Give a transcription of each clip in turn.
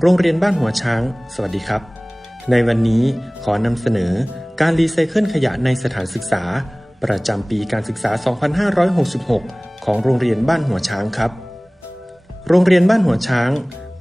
โรงเรียนบ้านหัวช้าง สวัสดีครับ ในวันนี้ขอนำเสนอการรีไซเคิลขยะในสถานศึกษา ประจำปีการศึกษา 2566 ของโรงเรียนบ้านหัวช้างครับ โรงเรียนบ้านหัวช้าง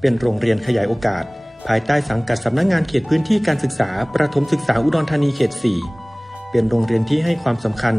เป็นโรงเรียนขยายโอกาส ภายใต้สังกัดสำนักงงานเขตพื้นที่การศึกษา ประถมศึกษาอุดรธานีเขต 4 เป็นโรงเรียนที่ให้ความสำคัญ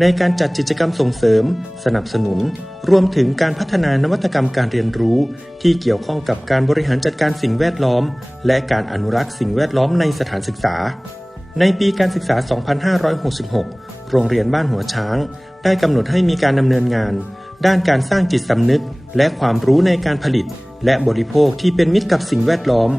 ในการจัดกิจกรรมส่งเสริม สนับสนุน รวมถึงการพัฒนานวัตกรรมการเรียนรู้ ที่เกี่ยวข้องกับการบริหารจัดการสิ่งแวดล้อม และการอนุรักษ์สิ่งแวดล้อมในสถานศึกษา ในปีการศึกษา 2566 โรงเรียนบ้านหัวช้าง ได้กำหนดให้มีการดำเนินงาน ด้านการสร้างจิตสำนึก และความรู้ในการผลิต และบริโภคที่เป็นมิตรกับสิ่งแวดล้อม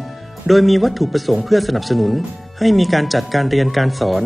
โดยมีวัตถุประสงค์เพื่อสนับสนุน ให้มีการจัดการเรียนการสอน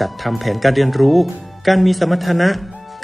จัดทำแผนการเรียนรู้ การมีสมรรถนะ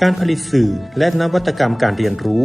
การผลิตสื่อและนวัตกรรมการเรียนรู้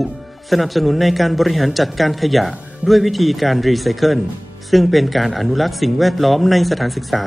สนับสนุนในการบริหารจัดการขยะด้วยวิธีการรีไซเคิลซึ่งเป็นการอนุรักษ์สิ่งแวดล้อมในสถานศึกษา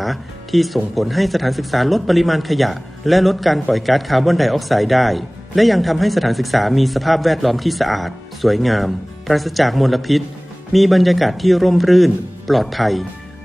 ที่ส่งผลให้สถานศึกษาลดปริมาณขยะ และลดการปล่อยก๊าซคาร์บอนไดออกไซด์ได้ และยังทำให้สถานศึกษามีสภาพแวดล้อมที่สะอาด สวยงาม ปราศจากมลพิษ มีบรรยากาศที่ร่มรื่น ปลอดภัย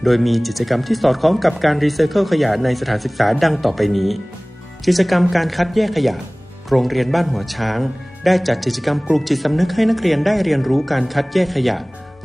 โดยมีกิจกรรมที่สอดคล้องกับการรีไซเคิลขยะในสถานศึกษาดังต่อไปนี้ กิจกรรมการคัดแยกขยะ โรงเรียนบ้านหัวช้าง ได้จัดกิจกรรมปลูกจิตสำนึกให้นักเรียนได้เรียนรู้การคัดแยกขยะ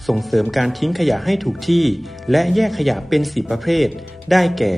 ส่งเสริมการทิ้งขยะให้ถูกที่ และแยกขยะเป็นสีประเภท ได้แก่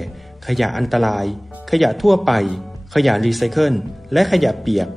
ขยะอันตราย ขยะทั่วไป ขยะรีไซเคิล และขยะเปียก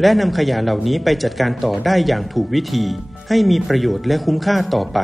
และนำขยะเหล่านี้ไปจัดการต่อได้อย่างถูกวิธี ให้มีประโยชน์และคุ้มค่าต่อไป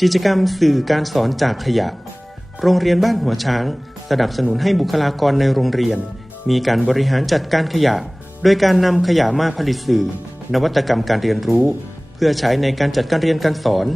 กิจกรรมสื่อการสอนจากขยะ โรงเรียนบ้านหัวช้าง สนับสนุนให้บุคลากรในโรงเรียน มีการบริหารจัดการขยะ โดยการนำขยะมาผลิตสื่อ นวัตกรรมการเรียนรู้ เพื่อใช้ในการจัดการเรียนการสอน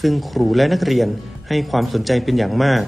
ซึ่งครูและนักเรียนให้ความสนใจเป็นอย่างมาก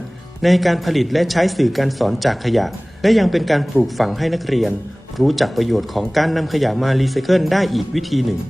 ในการผลิตและใช้สื่อการสอนจากขยะ และยังเป็นการปลูกฝังให้นักเรียน รู้จักประโยชน์ของการนำขยะมารีไซเคิลได้อีกวิธีหนึ่ง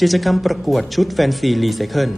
กิจกรรมประกวดชุดแฟนซีรีไซเคิล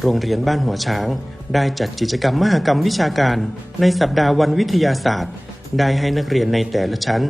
โรงเรียนบ้านหัวช้าง ได้จัดกิจกรรมมหกรรมวิชาการ ในสัปดาห์วันวิทยาศาสตร์ ได้ให้นักเรียนในแต่ละชั้น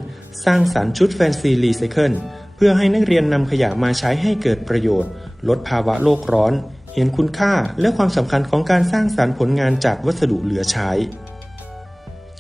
สร้างสรรค์ชุดแฟนซีรีไซเคิลเพื่อให้นักเรียนนำขยะมาใช้ให้เกิดประโยชน์ ลดภาวะโลกร้อน เห็นคุณค่าและความสำคัญของการสร้างสรรค์ผลงานจากวัสดุเหลือใช้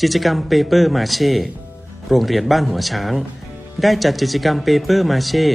กิจกรรมเปเปอร์มาเช่โรงเรียนบ้านหัวช้าง ได้จัดกิจกรรมเปเปอร์มาเช่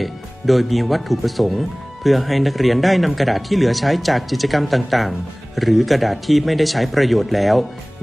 โดยมีวัตถุประสงค์ พื่อให้นักเรียนได้นำกระดาษที่เหลือใช้จากกิจกรรมต่างๆ หรือกระดาษที่ไม่ได้ใช้ประโยชน์แล้ว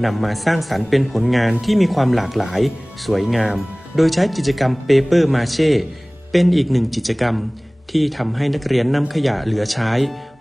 นำมาสร้างสรรค์เป็นผลงานที่มีความหลากหลาย สวยงาม โดยใช้กิจกรรมเปเปอร์มาเช่เป็นอีกหนึ่งกิจกรรม ที่ทำให้นักเรียนนำขยะเหลือใช้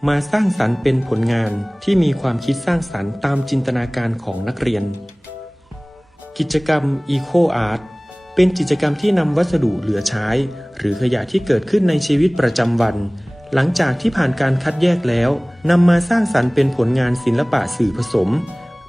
มาสร้างสรรค์เป็นผลงานที่มีความคิดสร้างสรรค์ตามจินตนาการของนักเรียน กิจกรรม Eco Art เป็นกิจกรรมที่นำวัสดุเหลือใช้ หรือขยะที่เกิดขึ้นในชีวิตประจำวัน หลังจากที่ผ่านการคัดแยกแล้วนำมาสร้างสรรค์เป็นผลงานศิลปะสื่อผสม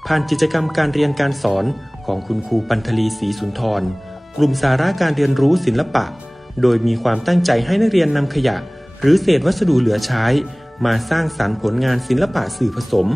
ผ่านกิจกรรมการเรียนการสอนของคุณครูปันธลีศรีสุนทร กลุ่มสาระการเรียนรู้ศิลปะ โดยมีความตั้งใจให้นักเรียนนำขยะ หรือเศษวัสดุเหลือใช้ มาสร้างสรรค์ผลงานศิลปะสื่อผสม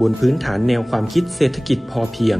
บนพื้นฐานแนวความคิดเศรษฐกิจพอเพียง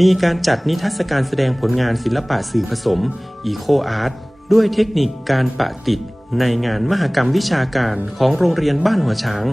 มีการจัดนิทรรศการแสดงผลงานศิลปะสื่อผสม Eco Art ด้วยเทคนิคการปะติด ในงานมหกรรมวิชาการของโรงเรียนบ้านหัวช้าง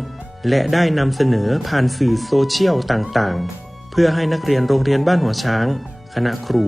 และได้นำเสนอผ่านสื่อโซเชียลต่างๆ เพื่อให้นักเรียนโรงเรียนบ้านหัวช้าง คณะครู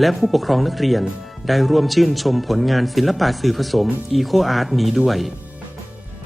และผู้ปกครองนักเรียนได้ร่วมชื่นชมผลงานศิลปะสื่อผสม Eco Art นี้ด้วย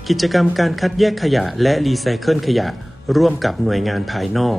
กิจกรรมการคัดแยกขยะและรีไซเคิลขยะร่วมกับหน่วยงานภายนอก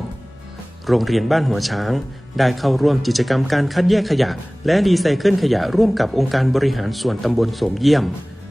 โรงเรียนบ้านหัวช้าง ได้เข้าร่วมกิจกรรมการคัดแยกขยะ และรีไซเคิลขยะร่วมกับองค์การบริหารส่วนตำบลสมเยี่ยม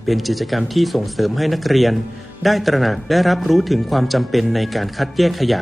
เป็นกิจกรรมที่ส่งเสริมให้นักเรียน ได้ตระหนักและรับรู้ถึงความจำเป็นในการคัดแยกขยะ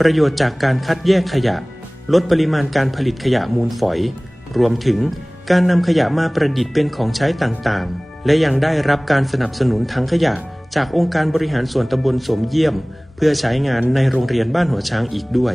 ประโยชน์จากการคัดแยกขยะ ลดปริมาณการผลิตขยะมูลฝอย รวมถึงการนำขยะมาประดิษฐ์เป็นของใช้ต่างๆ และยังได้รับการสนับสนุนทั้งขยะ จากองค์การบริหารส่วนตำบลสมเยี่ยม เพื่อใช้งานในโรงเรียนบ้านหัวช้างอีกด้วย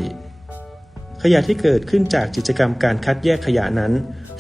ขยะที่เกิดขึ้นจากกิจกรรมการคัดแยกขยะนั้น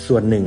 ส่วนหนึ่ง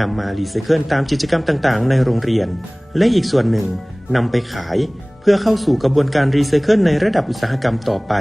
นำมารีไซเคิลตามกิจกรรมต่างๆ ในโรงเรียน และอีกส่วนหนึ่งนำไปขาย เพื่อเข้าสู่กระบวนการรีไซเคิลในระดับอุตสาหกรรมต่อไป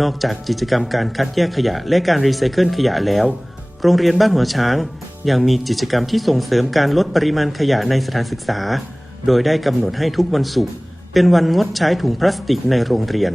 นอกจากกิจกรรมการคัดแยกขยะและการรีไซเคิลขยะแล้ว โรงเรียนบ้านหัวช้าง ยังมีกิจกรรมที่ส่งเสริมการลดปริมาณขยะในสถานศึกษา โดยได้กำหนดให้ทุกวันศุกร์เป็นวันงดใช้ถุงพลาสติกในโรงเรียน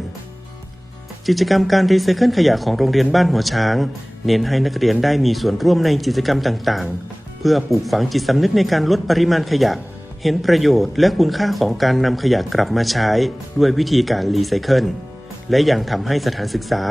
กิจกรรมการรีไซเคิลขยะของโรงเรียนบ้านหัวช้าง เน้นให้นักเรียนได้มีส่วนร่วมในกิจกรรมต่างๆ เพื่อปลูกฝังจิตสำนึกในการลดปริมาณขยะ เห็นประโยชน์และคุณค่าของการนำขยะกลับมาใช้ ด้วยวิธีการรีไซเคิลและยังทำให้สถานศึกษา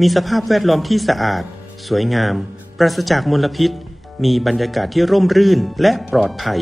มีสภาพแวดล้อมที่สะอาด สวยงาม ปราศจากมลพิษ มีบรรยากาศที่ร่มรื่นและปลอดภัย